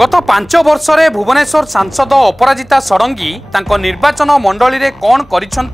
গত পাঁচ বর্ষে ভুবনেশ্বর সাংসদ অপরাজিতা ষড়ঙ্গী তাঁর নির্বাচন মণ্ডলীরে কণ করেছেন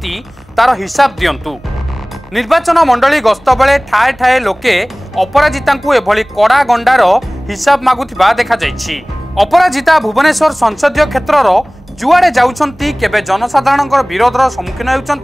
তার হিসাব দিও নির্বাচন মণ্ডলী গস্ত বেড়ে ঠায়ে ঠায়ে লোকে অপরাজিতা এভাবে কড়া গণ্ডার হিসাব মাগুতা দেখা যাই অপরাজিতা ভুবনেশ্বর সংসদীয় ক্ষেত্রর যুয়াড়ে যাচ্ছেন কেবে জনসাধারণর বিরোধর সম্মুখীন হচ্ছেন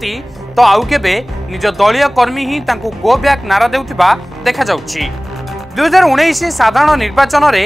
তো আউ কেবে নিজ দলীয় কর্মী হি তা গো ব্যাক নারা দেউথিবা দেখা যাচ্ছে দুই হাজার উনিশ সাধারণ নির্বাচনের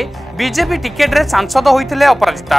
বিজেপি ଟିକେଟ୍ରେ ସାଂସଦ ହୋଇଥିଲେ ଅପରାଜିତା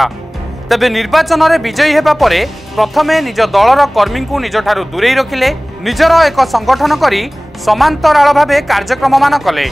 ତେବେ ନିର୍ବାଚନରେ ବିଜୟୀ ହେବା ପରେ ପ୍ରଥମେ ନିଜ ଦଳର କର୍ମୀଙ୍କୁ ନିଜଠାରୁ ଦୂରେଇ ରଖିଲେ ନିଜର ଏକ ସଂଗଠନ କରି ସମାନ୍ତରାଳ ଭାବେ କାର୍ଯ୍ୟକ୍ରମମାନ କଲେ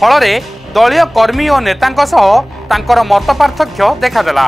ଫଳରେ ଦଳୀୟ କର୍ମୀ ଓ ନେତାଙ୍କ ସହ ତାଙ୍କର ମତ ପାର୍ଥକ୍ୟ ଦେଖାଦେଲା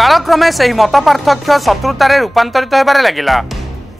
କାଳକ୍ରମେ ସେହି ମତ ପାର୍ଥକ୍ୟ ଶତ୍ରୁତାରେ ରୂପାନ୍ତରିତ ହେବାରେ ଲାଗିଲା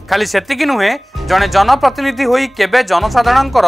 ଖାଲି ସେତିକି ନୁହେଁ ଜଣେ ଜନପ୍ରତିନିଧି ହୋଇ କେବେ ଜନସାଧାରଣଙ୍କର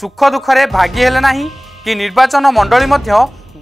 ସୁଖ ଦୁଃଖରେ ଭାଗି ହେଲେ ନାହିଁ କି ନିର୍ବାଚନ ମଣ୍ଡଳୀ ମଧ୍ୟ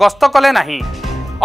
ଗସ୍ତ କଲେ ନାହିଁ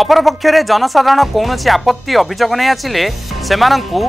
ଅପରପକ୍ଷରେ ଜନସାଧାରଣ କୌଣସି ଆପତ୍ତି ଅଭିଯୋଗ ନେଇ ଆସିଲେ ସେମାନଙ୍କୁ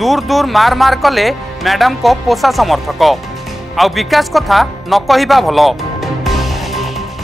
ଦୂର ଦୂର ମାର ମାର କଲେ ମ୍ୟାଡାମଙ୍କ ପୋଷା ସମର୍ଥକ ଆଉ ବିକାଶ କଥା ନ କହିବା ଭଲ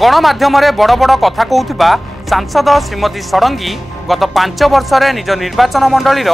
ଗଣମାଧ୍ୟମରେ ବଡ଼ ବଡ଼ କଥା କହୁଥିବା ସାଂସଦ ଶ୍ରୀମତୀ ଷଡ଼ଙ୍ଗୀ ଗତ ପାଞ୍ଚ ବର୍ଷରେ ନିଜ ନିର୍ବାଚନ ମଣ୍ଡଳୀର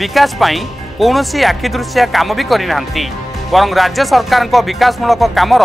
ବିକାଶ ପାଇଁ କୌଣସି ଆଖିଦୃଶିଆ କାମ ବି କରିନାହାନ୍ତି ବରଂ ରାଜ୍ୟ ସରକାରଙ୍କ ବିକାଶମୂଳକ କାମର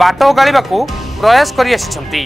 ବାଟ ଓଗାଳିବାକୁ ପ୍ରୟାସ କରିଆସିଛନ୍ତି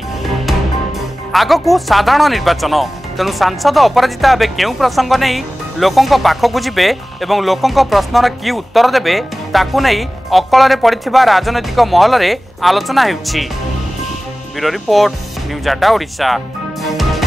ଆଗକୁ ସାଧାରଣ ନିର୍ବାଚନ ତେଣୁ ସାଂସଦ ଅପରାଜିତା ଏବେ କେଉଁ ପ୍ରସଙ୍ଗ ନେଇ ଲୋକଙ୍କ ପାଖକୁ ଯିବେ ଏବଂ ଲୋକଙ୍କ ପ୍ରଶ୍ନର କି ଉତ୍ତର ଦେବେ ତାକୁ ନେଇ ଅକଳରେ ପଡ଼ିଥିବା ରାଜନୈତିକ ମହଲରେ ଆଲୋଚନା ହେଉଛି ବ୍ୟୁରୋ ରିପୋର୍ଟ